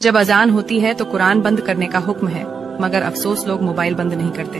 जब अजान होती है तो कुरान बंद करने का हुक्म है, मगर अफसोस लोग मोबाइल बंद नहीं करते।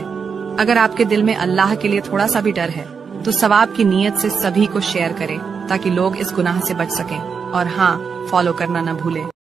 अगर आपके दिल में अल्लाह के लिए थोड़ा सा भी डर है तो सवाब की नीयत से सभी को शेयर करें, ताकि लोग इस गुनाह से बच सकें। और हाँ फॉलो करना न भूलें।